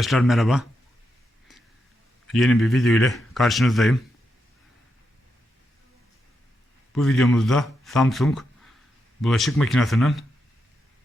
Arkadaşlar merhaba. Yeni bir video ile karşınızdayım. Bu videomuzda Samsung bulaşık makinesinin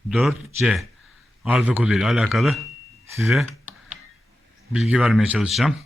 4C arıza kodu ile alakalı size bilgi vermeye çalışacağım.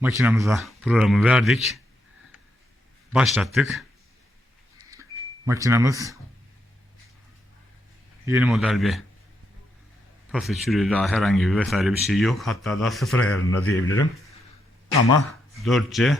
Makinamıza programı verdik. Başlattık. Makinamız yeni model bir Pası çürüğü daha herhangi bir vesaire bir şey yok. Hatta daha sıfır ayarında diyebilirim. Ama 4C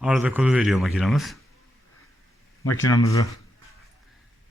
arıza kodu veriyor makinamız. Makinamızı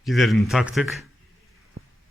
giderini taktık.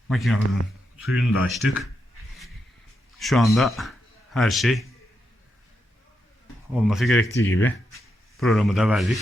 Makinamızın suyunu da açtık. Şu anda her şey olması gerektiği gibi programı da verdik.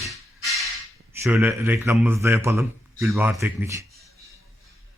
Şöyle reklamımızı da yapalım. Gülbahar Teknik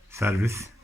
Servis.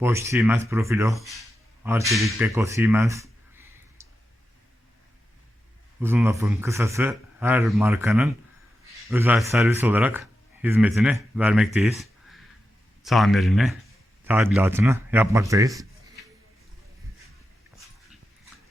Bosch Siemens Profilo, Arçelik Beko Siemens. Uzun lafın kısası her markanın özel servis olarak hizmetini vermekteyiz. Tamirini, tadilatını yapmaktayız.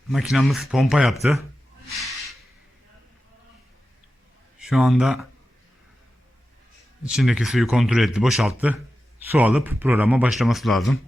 Makinamız pompa yaptı. Şu anda içindeki suyu kontrol etti, boşalttı. Su alıp programa başlaması lazım.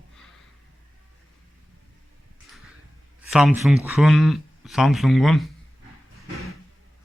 Samsung'un Samsung'un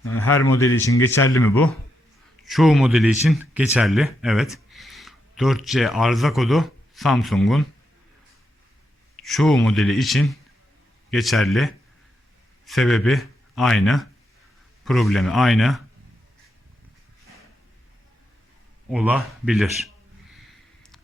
e, her modeli için geçerli mi bu? Çoğu modeli için geçerli. Evet. 4C arıza kodu Samsung'un çoğu modeli için geçerli. Sebebi aynı. Problemi aynı. Olabilir.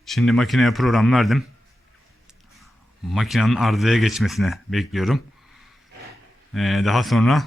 Şimdi makineye program verdim makinenin arızaya geçmesini bekliyorum. Ee, daha sonra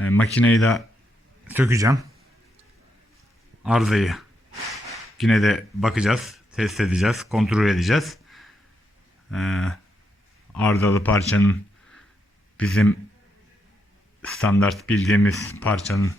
e, makineyi de sökeceğim. Arızayı yine de bakacağız, test edeceğiz, kontrol edeceğiz. Ee, arızalı parçanın bizim standart bildiğimiz parçanın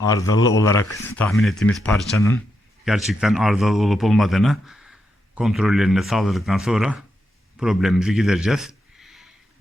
arızalı olarak tahmin ettiğimiz parçanın gerçekten arızalı olup olmadığını kontrollerini sağladıktan sonra problemimizi gidereceğiz.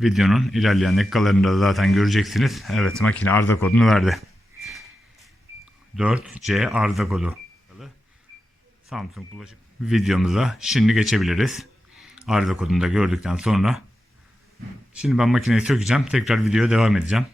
Videonun ilerleyen dakikalarında da zaten göreceksiniz. Evet makine arıza kodunu verdi. 4C arıza kodu. Samsung bulaşık videomuza şimdi geçebiliriz. Arıza kodunu da gördükten sonra. Şimdi ben makineyi sökeceğim. Tekrar videoya devam edeceğim.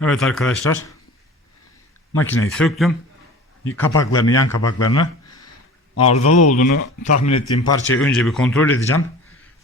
Evet arkadaşlar. Makineyi söktüm. Kapaklarını, yan kapaklarını arızalı olduğunu tahmin ettiğim parçayı önce bir kontrol edeceğim.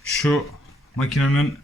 Şu makinenin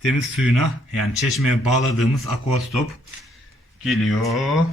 temiz suyuna yani çeşmeye bağladığımız aquastop geliyor.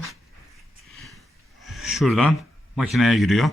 Şuradan makineye giriyor.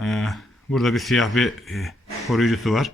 Ee, burada bir siyah bir e, koruyucusu var.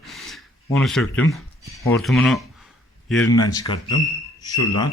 Onu söktüm. Hortumunu yerinden çıkarttım. Şuradan.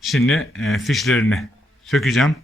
Şimdi e, fişlerini sökeceğim.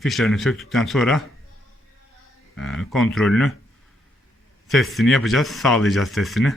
Fişlerini söktükten sonra e, kontrolünü testini yapacağız. Sağlayacağız testini.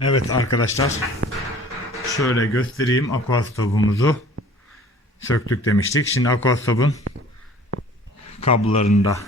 Evet arkadaşlar. Şöyle göstereyim aquastopumuzu. Söktük demiştik. Şimdi aquastopun kablolarını da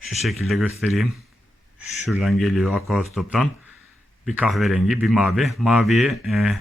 şu şekilde göstereyim. Şuradan geliyor aquastop'tan. Bir kahverengi, bir mavi. Maviye e,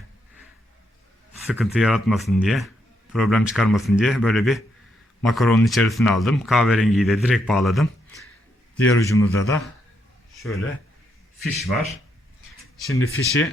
sıkıntı yaratmasın diye, problem çıkarmasın diye böyle bir makaronun içerisine aldım. Kahverengiyi de direkt bağladım. Diğer ucumuzda da şöyle fiş var. Şimdi fişi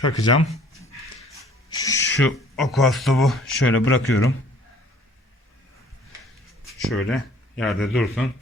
takacağım. Şu aquastopu şöyle bırakıyorum. Şöyle yerde dursun.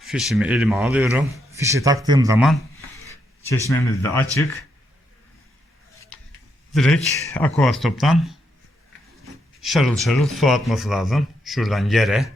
Fişimi elime alıyorum. Fişi taktığım zaman çeşmemiz de açık. Direkt aquastop'tan şarıl şarıl su atması lazım. Şuradan yere.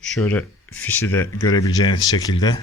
Şöyle fişi de görebileceğiniz şekilde.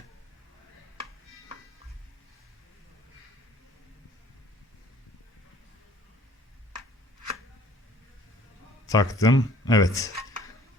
Taktım. Evet.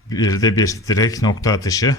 Bir de bir direkt nokta atışı.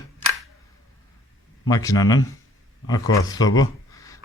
Makinenin aquastopu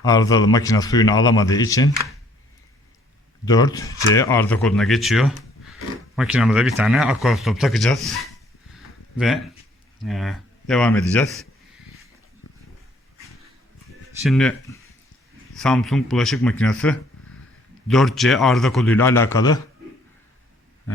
arızalı makine suyunu alamadığı için 4C arıza koduna geçiyor. Makinamıza bir tane aquastop takacağız. Ve e, devam edeceğiz. Şimdi Samsung bulaşık makinesi 4C arıza koduyla alakalı e,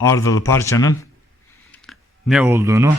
arızalı parçanın ne olduğunu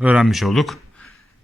öğrenmiş olduk.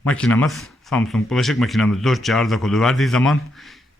Makinamız Samsung bulaşık makinamız 4C arıza kodu verdiği zaman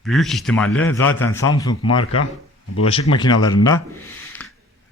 büyük ihtimalle zaten Samsung marka bulaşık makinalarında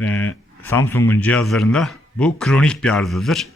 e, Samsung'un cihazlarında bu kronik bir arızadır.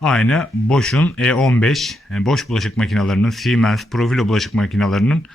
Aynı Bosch'un E15 e, Bosch bulaşık makinalarının Siemens Profilo bulaşık makinalarının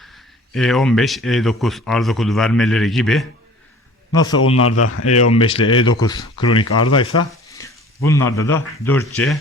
E15 E9 arıza kodu vermeleri gibi Nasıl onlarda E15 ile E9 kronik arızaysa bunlarda da 4C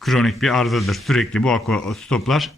kronik bir arızadır. Sürekli bu aqua stoplar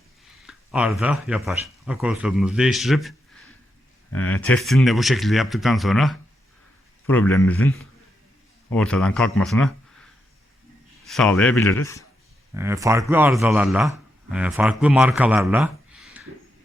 arıza yapar. Aqua stopumuzu değiştirip e, testini de bu şekilde yaptıktan sonra problemimizin ortadan kalkmasını sağlayabiliriz. E, farklı arızalarla, e, farklı markalarla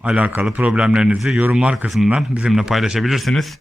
alakalı problemlerinizi yorumlar kısmından bizimle paylaşabilirsiniz.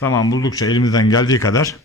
Zaman buldukça elimizden geldiği kadar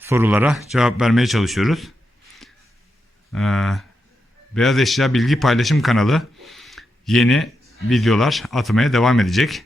sorulara cevap vermeye çalışıyoruz. Ee, Beyaz Eşya Bilgi Paylaşım kanalı yeni videolar atmaya devam edecek.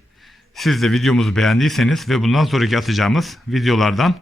Siz de videomuzu beğendiyseniz ve bundan sonraki atacağımız videolardan,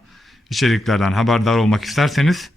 içeriklerden haberdar olmak isterseniz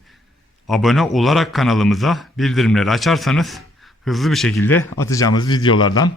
abone olarak kanalımıza bildirimleri açarsanız hızlı bir şekilde atacağımız videolardan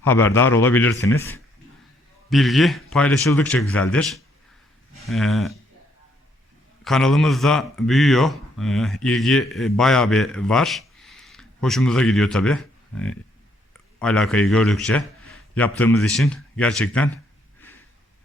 haberdar olabilirsiniz. Bilgi paylaşıldıkça güzeldir. Ee, kanalımız da büyüyor. Ee, ilgi e, bayağı bir var. Hoşumuza gidiyor tabi. Ee, alakayı gördükçe yaptığımız işin gerçekten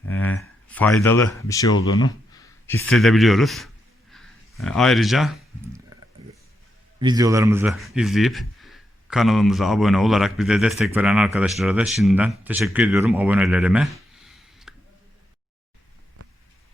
e, faydalı bir şey olduğunu hissedebiliyoruz. E, ayrıca videolarımızı izleyip kanalımıza abone olarak bize destek veren arkadaşlara da şimdiden teşekkür ediyorum abonelerime.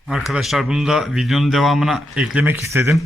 Arkadaşlar bunu da videonun devamına eklemek istedim.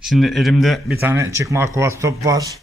Şimdi elimde bir tane çıkma aquastop var.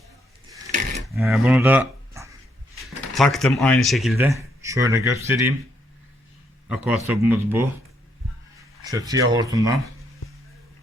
Ee, bunu da taktım aynı şekilde. Şöyle göstereyim. Aquastopumuz bu. Şu siyah hortumdan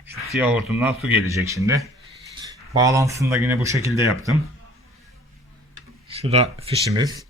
şu siyah hortumdan su gelecek şimdi. Bağlantısını da yine bu şekilde yaptım. Şu da fişimiz.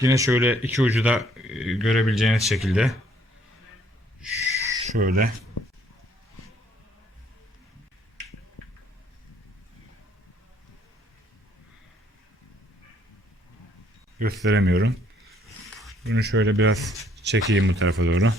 Yine şöyle iki ucu da e, görebileceğiniz şekilde. Şöyle. Gösteremiyorum. Bunu şöyle biraz çekeyim bu tarafa doğru.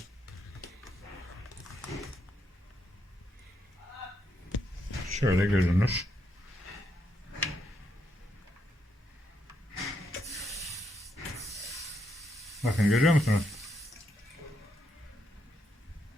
Şöyle görünür. Bakın görüyor musunuz?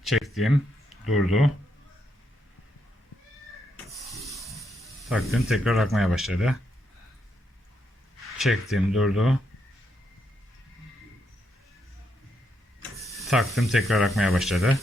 Çektim. Durdu. Taktım. Tekrar akmaya başladı. Çektim. Durdu. Taktım. Tekrar akmaya başladı.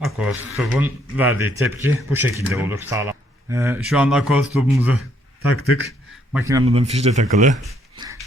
Aquos tubun verdiği tepki bu şekilde olur sağlam. Ee, şu anda Aquos tubumuzu taktık. Makinemizin fişi de takılı.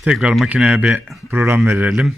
Tekrar makineye bir program verelim.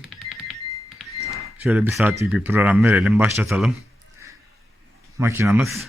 Şöyle bir saatlik bir program verelim. Başlatalım. Makinamız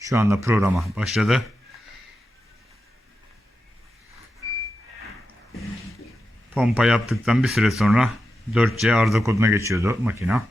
şu anda programa başladı. Pompa yaptıktan bir süre sonra 4C arıza koduna geçiyordu makina.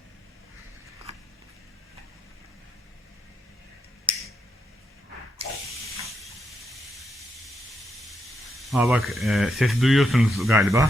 Ha bak e, sesi duyuyorsunuz galiba.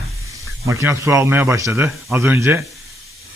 Makine su almaya başladı. Az önce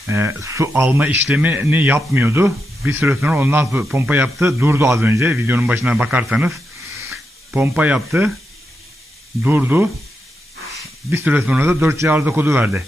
e, su alma işlemini yapmıyordu. Bir süre sonra ondan sonra pompa yaptı. Durdu az önce. Videonun başına bakarsanız. Pompa yaptı. Durdu. Bir süre sonra da 4C arıza kodu verdi.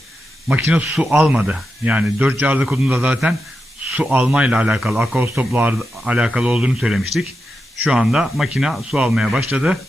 Makine su almadı. Yani 4C arıza kodunda zaten su almayla alakalı, akostopla alakalı olduğunu söylemiştik. Şu anda makine su almaya başladı.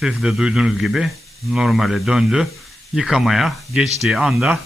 Sesi de duyduğunuz gibi normale döndü. Yıkamaya geçtiği anda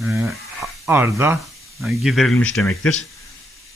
e, arıza e, giderilmiş demektir.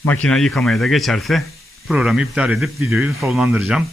Makine yıkamaya da geçerse programı iptal edip videoyu sonlandıracağım.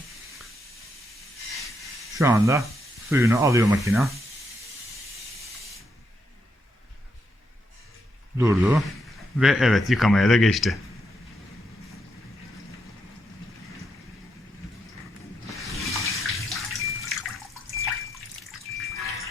Şu anda suyunu alıyor makine. Durdu ve evet yıkamaya da geçti.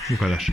Bu kadar.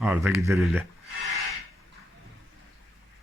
Arda giderildi.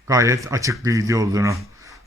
Gayet açık bir video olduğunu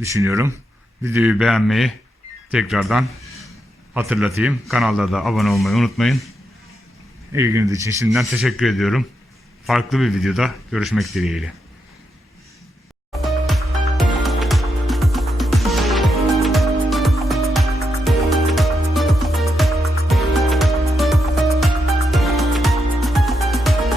düşünüyorum. Videoyu beğenmeyi tekrardan hatırlatayım. Kanalda da abone olmayı unutmayın. İlginiz için şimdiden teşekkür ediyorum. Farklı bir videoda görüşmek dileğiyle.